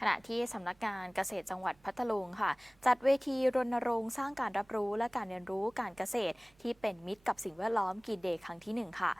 ขณะที่สำนักงานเกษตรจังหวัดพัทลุงค่ะ จัดเวทีรณรงค์สร้างการรับรู้และการเรียนรู้การเกษตร ที่เป็นมิตรกับสิ่งแวดล้อมกีเดย์ครั้งที่หนึ่งค่ะ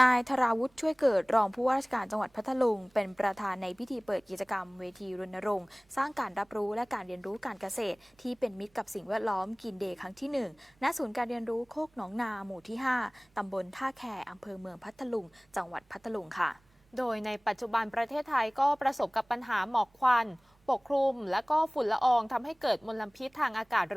นายธราวุฒิช่วยเกิดรองผู้ว่าราชการจังหวัดพัทลุง เป็นประธานในพิธีเปิดกิจกรรมเวทีรณรงค์สร้างการรับรู้และการเรียนรู้การเกษตร ที่เป็นมิตรกับสิ่งแวดล้อมกินเดย์ครั้งที่1ณศูนย์การเรียนรู้โคกหนองนาหมู่ที่ 5 ตำบลท่าแคอำเภอเมืองพัทลุง จังหวัดพัทลุงค่ะ โดยในปัจจุบันประเทศไทยก็ประสบกับปัญหาหมอกควัน ปกคลุม และก็ฝุ่นละอองทำให้เกิดมลพิษทางอากาศ ห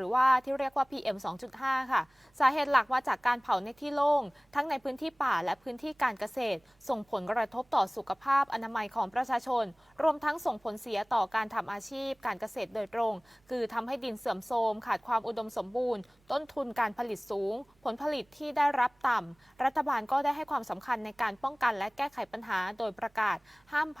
รือว่าที่เรียกว่า PM 2.5 ค่ะ สาเหตุหลักมาจากการเผาในที่โล่ง ทั้งในพื้นที่ป่าและพื้นที่การเกษตร ส่งผลกระทบต่อสุขภาพอนามัยของประชาชน รวมทั้งส่งผลเสียต่อการทำอาชีพ การเกษตรโดยตรง คือทำให้ดินเสื่อมโทรมขาดความอุดมสมบูรณ์ ต้นทุนการผลิตสูง ผลผลิตที่ได้รับต่ำรัฐบาลก็ได้ให้ความสำคัญในการป้องกันและแก้ไขปัญหา โดยประกาศ ห้ามเ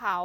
ผา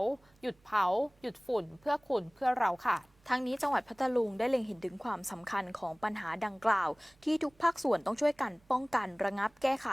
หยุดเผา หยุดฝุ่น เพื่อคุณเพื่อเราค่ะ ทั้งนี้จังหวัดพัทลุงได้เล็งเห็นถึงความสำคัญของปัญหาดังกล่าว ที่ทุกภาคส่วนต้องช่วยกันป้องกันระงับแก้ไข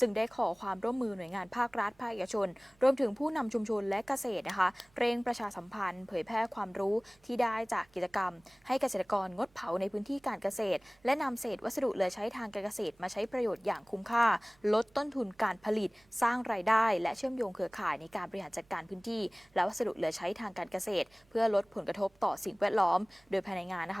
จึงได้ขอความร่วมมือหน่วยงานภาครัฐภาคเอกชน รวมถึงผู้นำชุมชนและเกษตรนะคะเร่งประชาสัมพันธ์ เผยแพร่ความรู้ที่ได้จากกิจกรรม ให้เกษตรกรงดเผาในพื้นที่การเกษตร และนำเศษวัสดุเหลือใช้ทางการเกษตรมาใช้ประโยชน์อย่างคุ้มค่า ลดต้นทุนการผลิต สร้างรายได้ และเชื่อมโยงเครือข่ายในการบริหารจัดการพื้นที่ และวัสดุเหลือใช้ทางการเกษตร เพื่อลดผลกระทบต่อสิ่งแวดล้อม โดยภายในงานนะค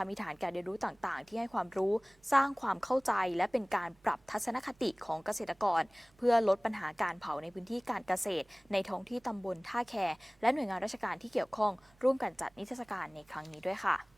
ะมีฐานการเรียนรู้ต่างๆ ที่ให้ความรู้สร้างความเข้าใจ และเป็นการปรับทัศนคติของเกษตรกร เพื่อลดปัญหาการเผาในพื้นที่การเกษตร ในท้องที่ตำบลท่าแคและหน่วยงานราชการที่เกี่ยวข้อง ร่วมกันจัดนิทรรศการในครั้งนี้ด้วยค่ะ